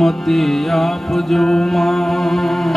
સન્મતિ આપજો માં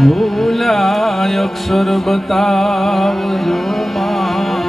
ભૂલાય અક્ષર બતાવજો માં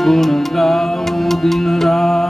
ગુણ ગાવું દિન રાત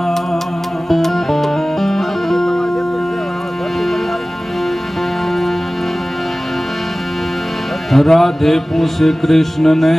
રાધે પૂછે કૃષ્ણને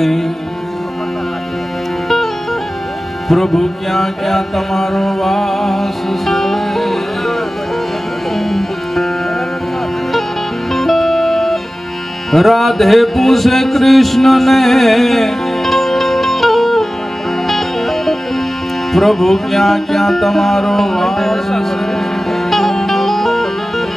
પ્રભુ ક્યાં ક્યાં તમારો વાસ છે રાધે પૂછે કૃષ્ણને પ્રભુ ક્યાં ક્યાં તમારો વાસ છે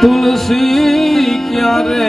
તુલસી ક્યારે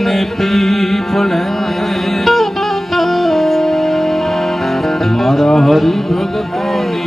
ને પીપળે મારા હરિ ભગતોની.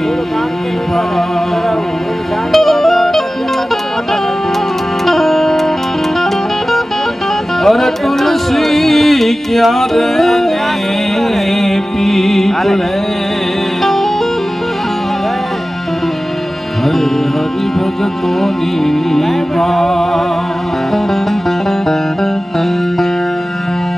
અરે તુલસી ક્યારે પીપળે હરે હરિ ભગતોની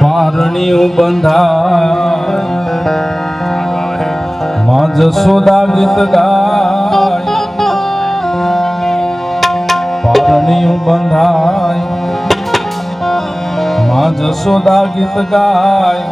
પારણીઓ બંધા માં જશોદા ગીત ગાય પારણીયું બંધાય. માં જશોદા ગીત ગાય.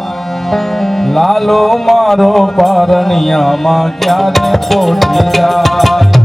લાલો મારો પારણિયામાં ક્યારે પોટી જાય?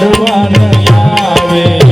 ન આવે.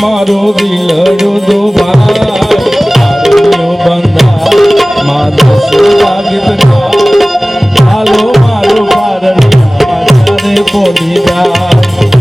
મારો દિલડો દુભાઈ. બંધા મારો સ્વાગત હાલો, મારો પારણિયામાં બોલી જા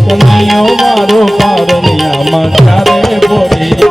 કનિયો મારો પારણિયામાં તારે બોલી